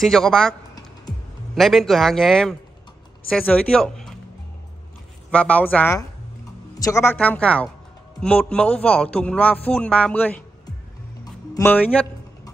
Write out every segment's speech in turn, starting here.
Xin chào các bác. Nay bên cửa hàng nhà em Sẽ giới thiệu Và báo giá Cho các bác tham khảo Một mẫu vỏ thùng loa full 30 Mới nhất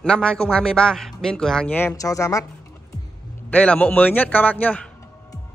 Năm 2023 Bên cửa hàng nhà em cho ra mắt. Đây là mẫu mới nhất các bác nhá.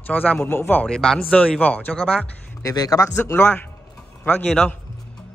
Cho ra một mẫu vỏ để bán rời vỏ cho các bác, Để về các bác dựng loa. Các bác nhìn không?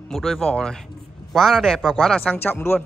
Một đôi vỏ này Quá là đẹp và quá là sang trọng luôn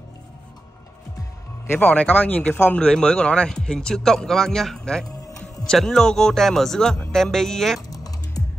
cái vỏ này các bác nhìn cái form lưới mới của nó này Hình chữ cộng các bác nhá. Đấy. Chấn logo tem ở giữa Tem BIF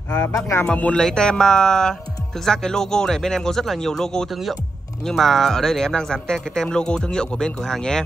à, Bác nào mà muốn lấy tem à, Thực ra cái logo này bên em có rất là nhiều logo thương hiệu. Nhưng mà ở đây để em đang dán tem, cái tem logo thương hiệu của bên cửa hàng nhà em.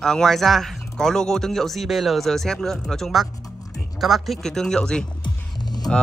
À, Ngoài ra có logo thương hiệu JBL xếp nữa. Nói chung bác Các bác thích cái thương hiệu gì? À,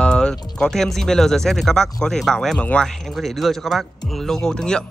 Có thêm JBL giờ thì các bác có thể bảo em ở ngoài. Em có thể đưa cho các bác logo thương hiệu.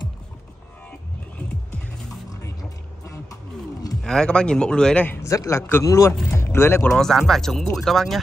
Đấy, các bác nhìn mẫu lưới này Rất là cứng luôn. Lưới này của nó dán vải chống bụi các bác nhá.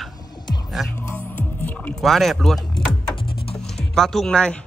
Đấy. Quá đẹp luôn. Và thùng này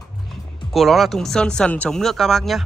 Của nó là thùng sơn sần chống nước các bác nhá.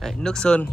Đấy, Nước sơn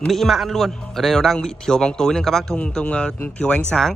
Mỹ mãn luôn. Ở đây nó đang bị thiếu bóng tối nên các bác thông, thông uh, thiếu ánh sáng.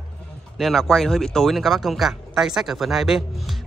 Nên là quay nó hơi bị tối nên các bác thông cảm. Tay sách ở phần hai bên.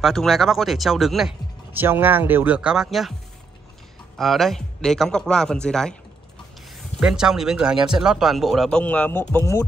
Và thùng này các bác có thể treo đứng này Treo ngang đều được các bác nhá. Ở đây để cắm cọc loa phần dưới đáy. Bên trong thì bên cửa hàng em sẽ lót toàn bộ là bông uh, bông mút.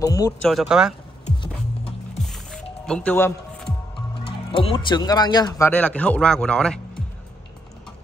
Bông mút cho cho các bác. Bông tiêu âm. Bông mút trứng các bác nhá. Và đây là cái hậu loa của nó này.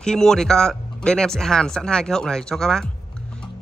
Khi mua thì các bên em sẽ hàn sẵn hai cái hậu này cho các bác.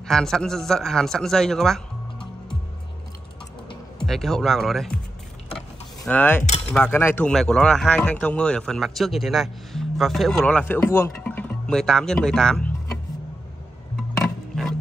Hàn sẵn hàn sẵn dây cho các bác. Đấy cái hậu loa của nó đây. Đấy Và cái này thùng này của nó là hai thanh thông hơi ở phần mặt trước như thế này. Và phễu của nó là phễu vuông. 18 x 18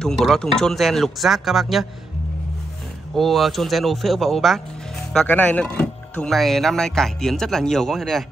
Thùng của nó thùng chôn gen lục giác các bác nhé. Ô ờ, chôn gen ô phễu và ô bát. Và cái này thùng này năm nay cải tiến rất là nhiều các bác đây này.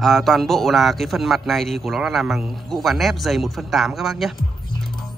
À, Toàn bộ là cái phần mặt này thì của nó là làm bằng gỗ ván ép dày 1 phân 8 các bác nhé.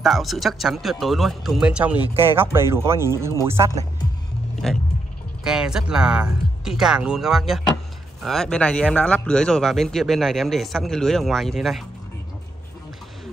Tạo sự chắc chắn tuyệt đối luôn. Thùng bên trong thì ke góc đầy đủ các bác nhìn những mối sắt này. Đấy Ke rất là kỹ càng luôn các bác nhé. Đấy, bên này thì em đã lắp lưới rồi và bên kia bên này thì em để sẵn cái lưới ở ngoài như thế này.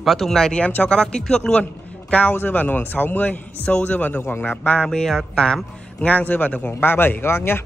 Và thùng này thì em cho các bác kích thước luôn Cao rơi vào khoảng 60 Sâu rơi vào tầm khoảng là 38 Ngang rơi vào tầm khoảng 37 các bác nhé.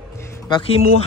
Và khi mua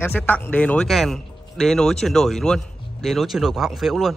Em sẽ tặng đế nối kèn Đế nối chuyển đổi luôn Đế nối chuyển đổi của họng phễu luôn.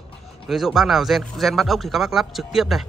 Ví dụ bác nào gen, gen bắt ốc thì các bác lắp trực tiếp này.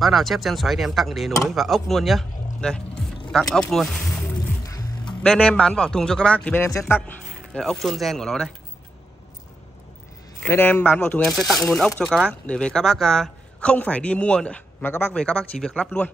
Bác nào chép gen xoáy thì em tặng đế nối và ốc luôn nhá Đây Tặng ốc luôn. Bên em bán vỏ thùng cho các bác thì bên em sẽ tặng ốc chôn gen của nó đây. Bên em bán vỏ thùng em sẽ tặng luôn ốc cho các bác Để về các bác uh, không phải đi mua nữa mà các bác về các bác chỉ việc lắp luôn.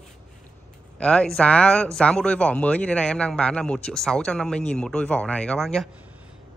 Đấy, giá giá một đôi vỏ mới như thế này em đang bán là 1 triệu 650 nghìn một đôi vỏ này các bác nhé.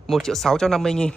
1 triệu 650 nghìn.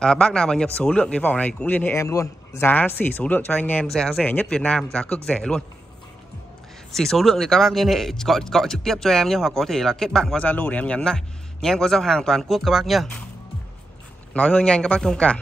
À, Bác nào mà nhập số lượng cái vỏ này cũng liên hệ em luôn. Giá xỉ số lượng cho anh em giá rẻ nhất Việt Nam Giá cực rẻ luôn. Xỉ số lượng thì các bác liên hệ gọi, gọi trực tiếp cho em nhé Hoặc có thể là kết bạn qua Zalo để em nhắn lại. Nhà em có giao hàng toàn quốc các bác nhé. Nói hơi nhanh các bác thông cảm.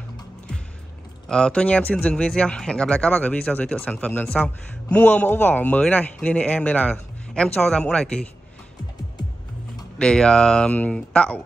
Uh, thôi nha em xin dừng video. Hẹn gặp lại các bác ở video giới thiệu sản phẩm lần sau. Mua mẫu vỏ mới này Liên hệ em đây là Em cho ra mẫu này kỳ Để uh, tạo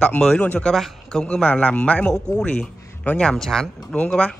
tạo mới luôn cho các bác. Không cứ mà làm mãi mẫu cũ thì Nó nhàm chán đúng không các bác?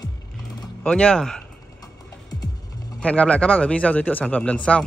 Thôi nhá. Hẹn gặp lại các bác ở video giới thiệu sản phẩm lần sau.